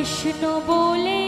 কৃষ্ণ বলে।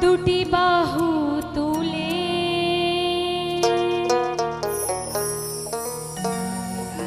দুটি বাহু তুলে।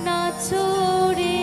নাচরে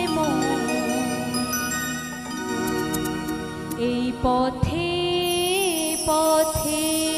এই পথে পথে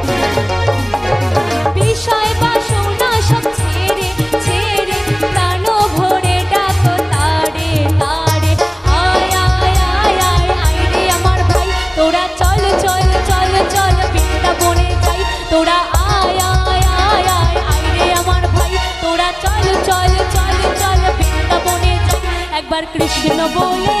একবার কৃষ্ণ বলে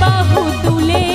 বাহু তুলে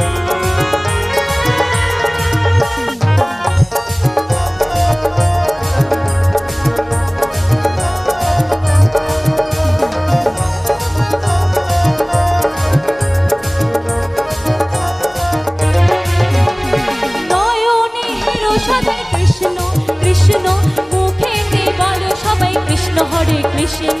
সবাই কৃষ্ণ কৃষ্ণ মুখে বলো সবাই কৃষ্ণ হরে কৃষ্ণ।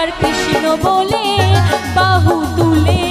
একবার কৃষ্ণ বলে বাহু তুলে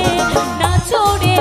না চড়ে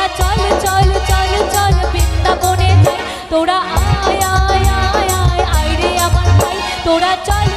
তোরা চল চল চল চল বৃন্দাবনে যাই। তোরা আয় আয় আয় আয় আয় রে আমার ভাই। তোরা চল